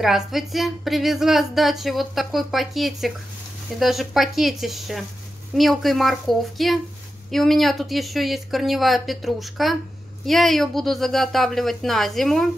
Здравствуйте! Привезла с дачи вот такой пакетик и даже пакетище мелкой морковки. И у меня тут еще есть корневая петрушка. Я ее буду заготавливать на зиму.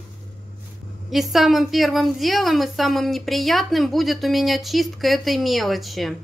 И самым первым делом и самым неприятным будет у меня чистка этой мелочи.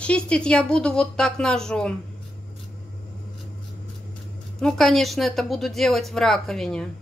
Чистить я буду вот так ножом. Ну, конечно, это буду делать в раковине.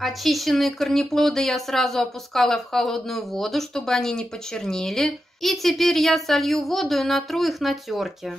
Очищенные корнеплоды я сразу опускала в холодную воду, чтобы они не почернели. И теперь я солью воду и натру их на терке.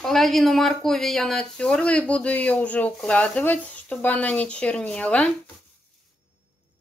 Половину моркови я натерла и буду ее уже укладывать, чтобы она не чернела.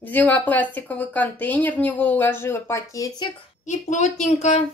Взяла пластиковый контейнер, в него уложила пакетик и плотненько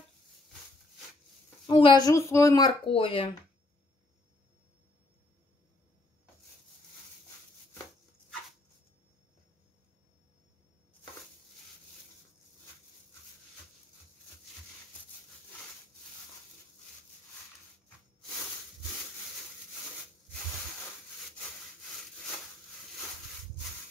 уложу слой моркови.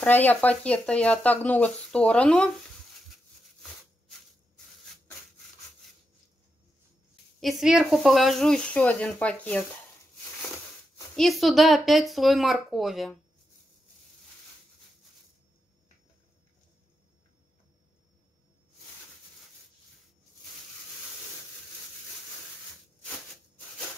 Края пакета я отогнула в сторону. И сверху положу еще один пакет. И сюда опять слой моркови.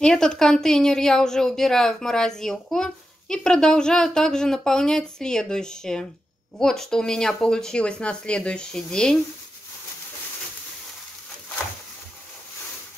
Этот контейнер я уже убираю в морозилку и продолжаю также наполнять следующее. Вот что у меня получилось на следующий день.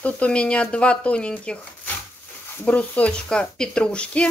Тут у меня два тоненьких брусочка петрушки.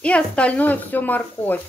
И остальное все морковь.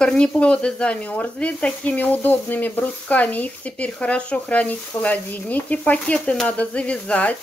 Корнеплоды замерзли. Такими удобными брусками их теперь хорошо хранить в холодильнике. Пакеты надо завязать.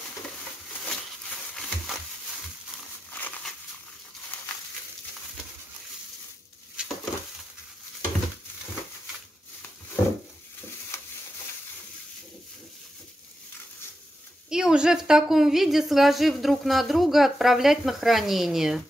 И уже в таком виде, сложив друг на друга, отправлять на хранение.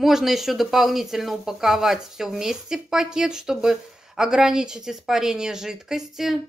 Можно еще дополнительно упаковать все вместе в пакет, чтобы ограничить испарение жидкости.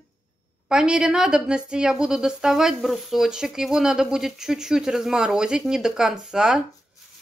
По мере надобности я буду доставать брусочек. Его надо будет чуть-чуть разморозить, не до конца.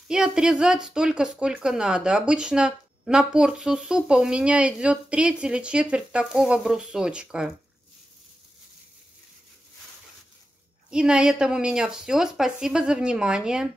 И отрезать столько, сколько надо. Обычно на порцию супа у меня идет треть или четверть такого брусочка. И на этом у меня все. Спасибо за внимание.